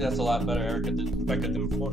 that's a lot better. Erica did, Becca did before.